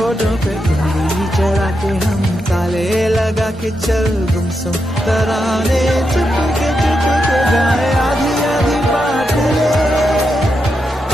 होठों पे उंगली चढ़ा के हम, ताले लगा के चल गुमसुम तराने। चुप के चुप के गाए आधी आधी बात ले।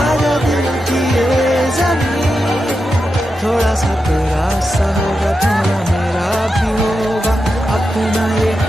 आजा दिल की ये ज़मीन। थोड़ा सा तेरा सहारा होगा, थोड़ा मेरा भी होगा। अपना ये